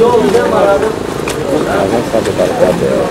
Yol ne var abi? Nasıl bir tarif abi ya?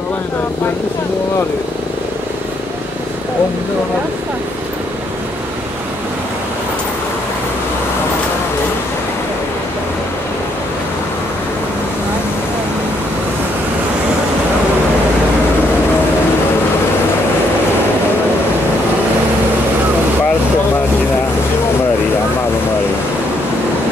Almanya'da 10 milyon alıyor. 10 milyon alıyor.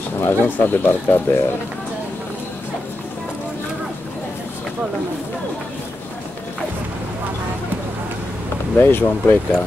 Și am ajuns la debarcadero. De aici vom pleca.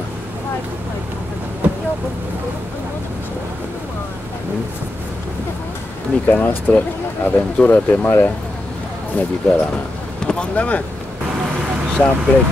Mica noastră aventură pe Marea la mediterranea. Tamam değil mi? Şamplekat.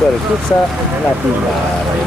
Correttezza latinare.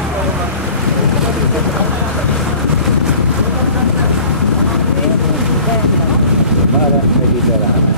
Mare Mediterranea.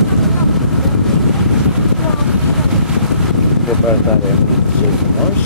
Departamento de Nós.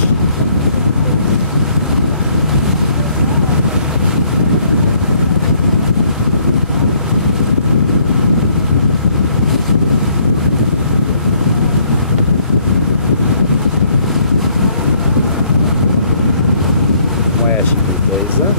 Dois anos?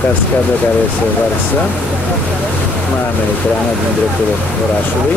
Cascada care se varsă, mame, treaba dintre curajului,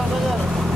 啊，那个。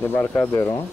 Debarcadero.